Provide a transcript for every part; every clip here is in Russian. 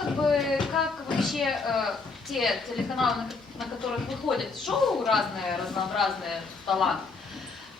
как бы, как вообще э, те телеканалы, на, на которых выходят шоу разные, разнообразные таланты,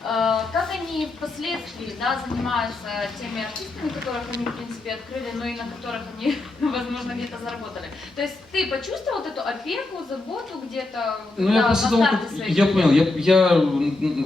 э, как они впоследствии да, занимаются теми артистами, которых они, в принципе, открыли, но и на которых они, возможно, где-то заработали. То есть ты почувствовал вот эту опеку, заботу где-то Ну, я да, после на старте своей я понял, я, я,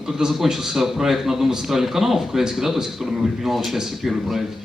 когда закончился проект на одном из центральных каналов украинских, да, то есть, в котором я принимал участие, первый проект,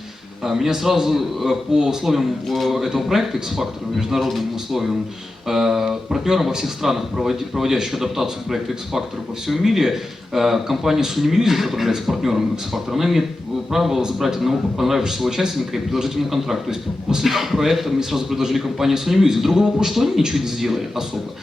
меня сразу э, по условиям э, этого проекта, X-Factor, международным условиям, э, партнером во всех странах, проводящих адаптацию проекта X-Factor по всему мире, компания Sony Music, которая является партнером X-Factor, она имеет право забрать одного понравившегося участника и предложить ему контракт. То есть после проекта мне сразу предложили компания Sony Music. Другой вопрос, что они ничего не сделали особо.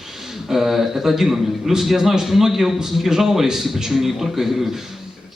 Это один момент. Плюс я знаю, что многие выпускники жаловались, и причем не только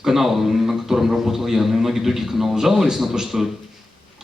канал, на котором работал я, но и многие другие каналы жаловались на то, что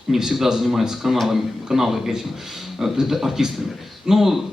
не всегда занимаются каналами, каналы этим, э, артистами. Ну,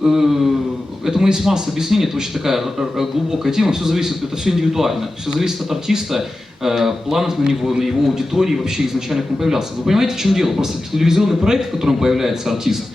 э, этому есть масса объяснений, это очень такая глубокая тема, все зависит, это все индивидуально, все зависит от артиста, э, планов на него, на его аудитории, вообще изначально, как он появлялся. Вы понимаете, в чем дело? Просто телевизионный проект, в котором появляется артист,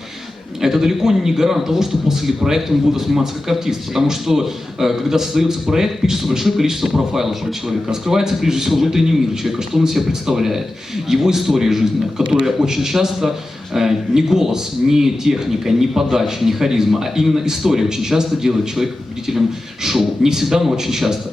это далеко не гарант того, что после проекта он будет восприниматься как артист. Потому что, э, когда создается проект, пишется большое количество профайлов про человека. Раскрывается, прежде всего, внутренний мир человека, что он себя представляет. Его история жизненная, которая очень часто э, не голос, не техника, не подача, не харизма, а именно история очень часто делает человека победителем шоу. Не всегда, но очень часто.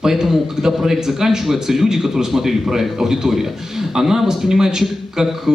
Поэтому, когда проект заканчивается, люди, которые смотрели проект, аудитория, она воспринимает человека как э,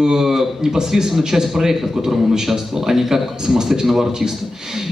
непосредственно часть проекта, в котором он участвовал, а не как самостоятельного артиста.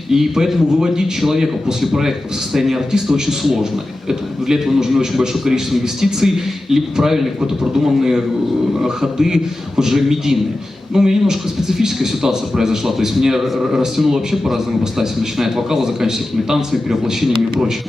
И поэтому выводить человека после проекта в состояние артиста очень сложно. Это, для этого нужно очень большое количество инвестиций, либо правильные какие-то продуманные э, ходы, уже медийные. Ну, у меня немножко специфическая ситуация произошла, то есть меня р- растянуло вообще по разным ипостасям, начиная от вокала, заканчивая всякими танцами, перевоплощениями и прочим.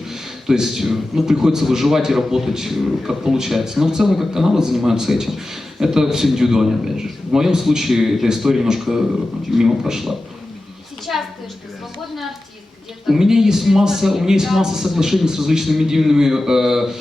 То есть, э, ну, приходится выживать и работать, э, как получается. Но в целом, как каналы занимаются этим, это все индивидуально, опять же. В моем случае эта история немножко э, мимо прошла. Сейчас ты что, свободный артист, где-то... У меня есть масса, у меня есть масса соглашений с различными медийными э,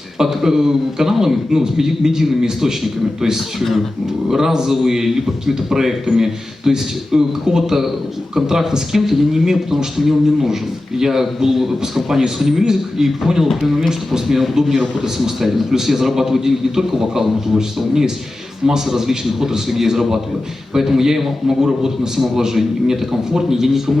ак- э, каналами, ну, с меди- медийными источниками, то есть э, разовые, либо какими-то проектами. То есть э, какого-то контракта с кем-то я не имею, потому что мне он не нужен. Я был с компанией Sony Music и понял в определенный момент, что просто мне удобнее работать самостоятельно. Плюс я зарабатываю деньги не только вокалом и творчеством, у меня есть масса различных отраслей, где я зарабатываю. Поэтому я могу работать на самовложении. Мне это комфортнее, я никому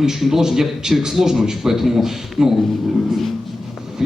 ничего не должен. Я человек сложный очень, поэтому, ну,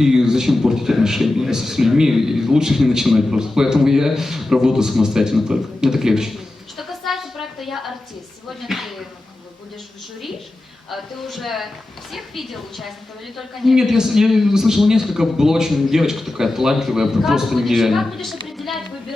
и зачем портить отношения с людьми, и лучше их не начинать просто. Поэтому я работаю самостоятельно только. Мне так легче. Что касается проекта «Я артист», сегодня ты ну, будешь в жюри. А Ты уже всех видел участников или только нет? Нет, я, я слышал несколько, была очень девочка такая талантливая, Как просто будешь, нереально. как будешь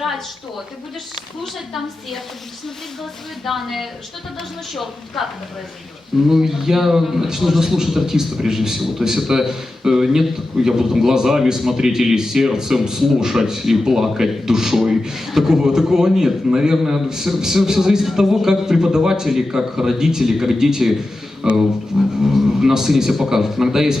выбирать что? Ты будешь слушать там сердце, будешь смотреть голосовые данные, что-то должно щелкнуть. Как это произойдет? Ну, я, же нужно слушать артиста прежде всего. То есть это э, нет, я буду там глазами смотреть или сердцем слушать и плакать душой. Такого, такого нет. Наверное, все, все, все зависит от того, как преподаватели, как родители, как дети на сцене себя покажут. Иногда есть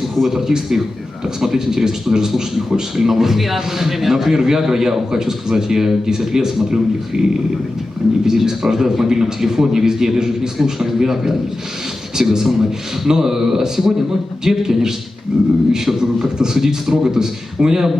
выходят артисты, их так смотреть интересно, что даже слушать не хочется. Или наоборот. Виагру, например. Например, Виагра, я вам хочу сказать, я 10 лет смотрю у них, и они везде не сопровождают в мобильном телефоне, везде, я даже их не слушаю, они Виагра, они всегда со мной. Но э, а сегодня, ну, детки, они же еще как-то судить строго. То есть у меня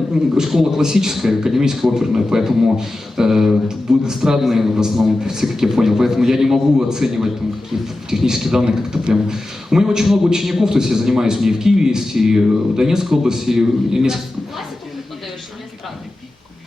школа классическая, академическая, оперная, поэтому э, будут эстрадные в основном певцы, как я понял, поэтому я не могу оценивать там какие-то технические данные как-то прям. У меня очень много учеников, то есть я занимаюсь, у меня в Киеве есть, и в Донецкой области, и несколько классику преподаешь или эстраду?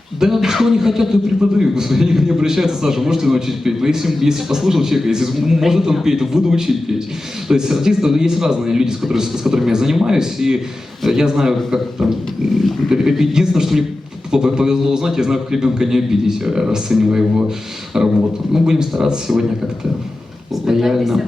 Да, что они хотят, то и преподаю. Господи, они ко мне обращаются, Саша, можете научить петь? Но если, если послушал человека, если может он петь, то буду учить петь. То есть артисты, есть разные люди, с которыми, с которыми я занимаюсь, и э, я знаю, как там... м, Единственное, что мне повезло узнать, я знаю, как ребенка не обидеть, э, расценивая его работу. Ну, будем стараться сегодня как-то лояльно.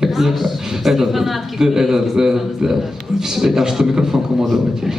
Как мне ка- этот, Фанатки э, этот, киевские э, сказали, да. Всё, А что, микрофон кому давать?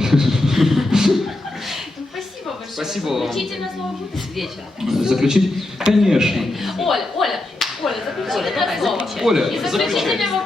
Спасибо вам. Заключительное слово будет? Вечер. Заключить? Конечно. Оля, Оля, Оля, заключительное слово. Оля, И заключительный